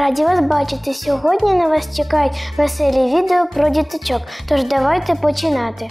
Раді вас бачити. Сьогодні на вас чекають веселі відео про діточок. Тож давайте починати.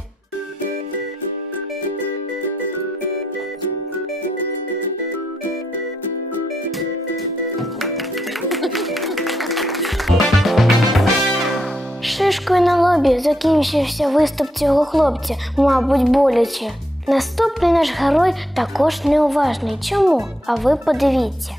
Шишкою на лобі закінчився виступ цього хлопця, мабуть, боляче. Наступний наш герой також неуважний. Чому? А ви подивіться.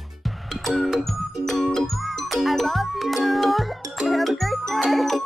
I love you. Have a great day.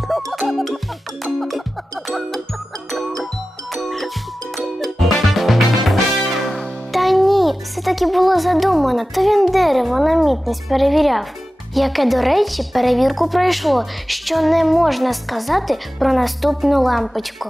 Та ні, все таки було задумано, то він дерево на мітність перевіряв. Яке, до речі, перевірку пройшло, що не можна сказати про наступну лампочку.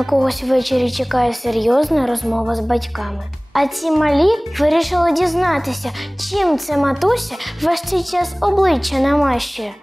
На когось ввечері чекає серйозна розмова з батьками. А ці малі вирішили дізнатися, чим це матуся весь цей час обличчя намащує.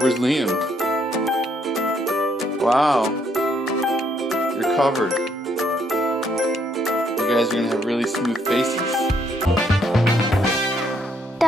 Where's Liam? Wow. You're covered. You guys are gonna have really smooth faces.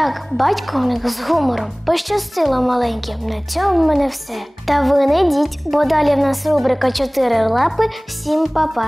Так, батько у них з гумором. Пощастило маленьким. На цьому в мене все. Та ви не йдіть, бо далі в нас рубрика «Чотири лапи, всім папа.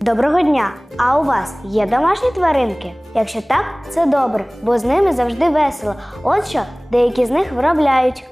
Доброго дня! А у вас є домашні тваринки? Якщо так, це добре, бо з ними завжди весело. От що деякі з них виробляють.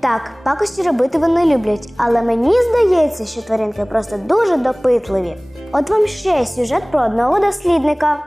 Так, пакості робити вони люблять, але мені здається, що тваринки просто дуже допитливі. От вам ще сюжет про одного дослідника.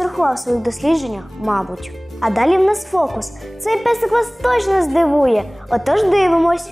Розрахував в своїх дослідженнях, мабуть. А далі в нас фокус. Цей песик вас точно здивує. Отож дивимось.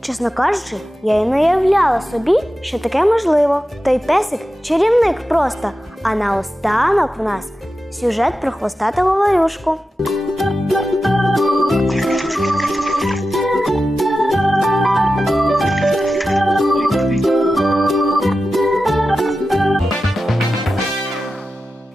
Чесно кажучи, я і не уявляла собі, що таке можливо. Той песик чарівник просто. А наостанок в нас сюжет про хвостатого варюшку.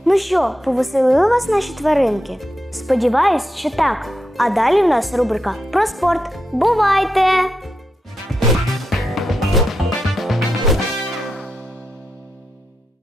Ну що, повеселили вас наші тваринки? Сподіваюсь, що так. А далі в нас рубрика про спорт. Бувайте!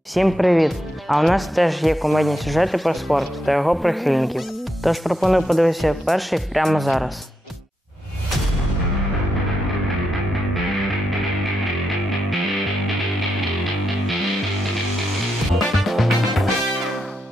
Всім привіт! А у нас теж є комедні сюжети про спорт та його прихильників. Тож пропоную подивитися перший прямо зараз.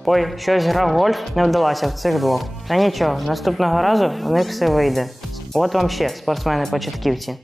Ой, щось гра в гольф не вдалася в цих двох. Та нічого, наступного разу у них все вийде. От вам ще спортсмени-початківці.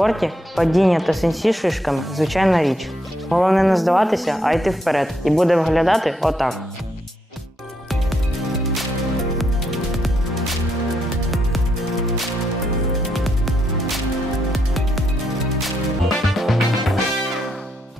Спорті падіння та сенсі шишками звичайна річ. Головне не здаватися, а йти вперед. І буде виглядати отак.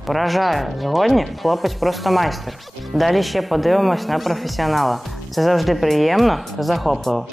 Вражає, сьогодні хлопець просто майстер. Далі ще подивимось на професіонала. Це завжди приємно та захопливо.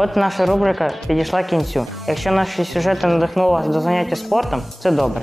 От наша рубрика підійшла кінцю. Якщо наші сюжети надихнули вас до заняття спортом, це добре.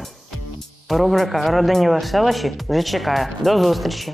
Рубрика Родинні веселощі вже чекає. До зустрічі!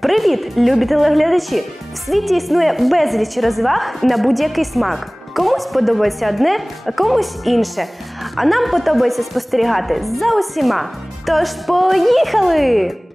Привіт, любі телеглядачі! В світі існує безліч розваг на будь-який смак. Комусь подобається одне, а комусь інше. А нам подобається спостерігати за усіма. Тож поїхали!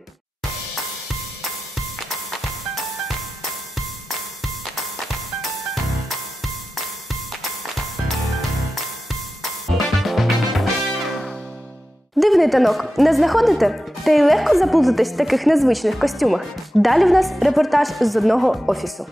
Дивний танок, не знаходите? Та й легко заплутатись в таких незвичних костюмах. Далі в нас репортаж з одного офісу.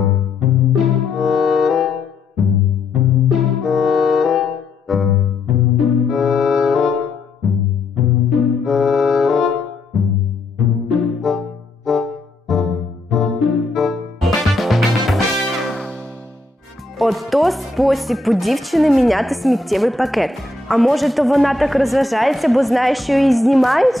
Ото спосіб у дівчини міняти сміттєвий пакет. А може, то вона так розважається, бо знає, що її знімають?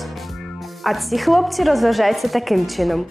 А ці хлопці розважаються таким чином.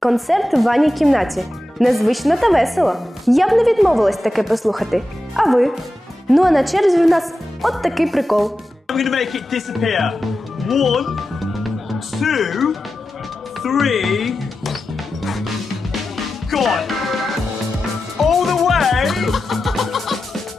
Концерт в ванній кімнаті. Незвично та весело. Я б не відмовилась таке послухати. А ви? Ну а на черзі в нас от такий прикол. I'm gonna make it disappear. One, two, three. God. All the way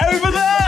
over there.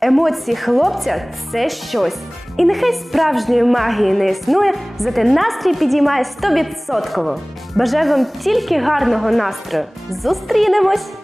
Емоції хлопця це щось. І нехай справжньої магії не існує, зате настрій підіймає 100%. Бажаю вам тільки гарного настрою. Зустрінемось!